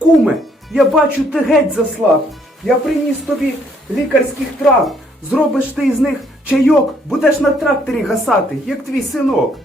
Куме, я бачу, ти геть заслаб. Я приніс тобі лікарських трав. Зробиш ти із них чайок, будеш на тракторі гасати, як твій синок.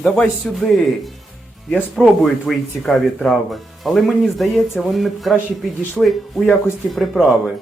Давай сюди. Я спробую твої цікаві трави, але мені здається, вони б краще підійшли у якості приправи.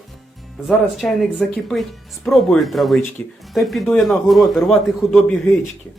Зараз чайник закипить, спробую травички, та піду я на город рвати худобі гички.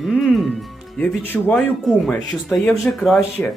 Ммм, я відчуваю, куме, що стає вже краще.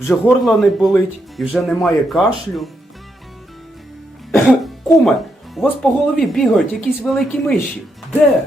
Вже горло не болить і вже немає кашлю. куме, у вас по голові бігають якісь великі миші. Де?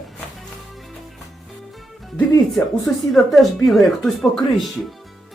Дивіться, у сусіда теж бігає хтось по криші.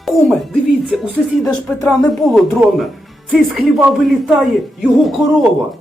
Куме, дивіться, у сусіда ж Петра не було дрона. Цей з хліба вилітає його корова.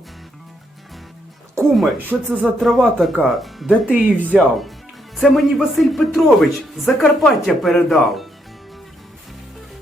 Куме, що це за трава така? Де ти її взяв? Це мені Василь Петрович Закарпаття передав.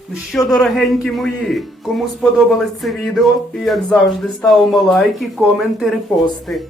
Ну що, дорогенькі мої, кому сподобалось це відео, і як завжди ставимо лайки, коменти, репости.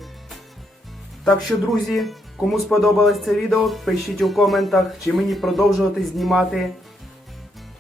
Так що, друзі, кому сподобалось це відео, пишіть у коментах, чи мені продовжувати знімати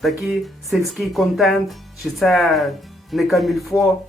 такий сільський контент, чи це не камільфо.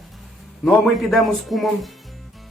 Ну а ми підемо з кумом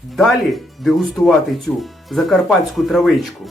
далі дегустувати цю закарпатську травичку.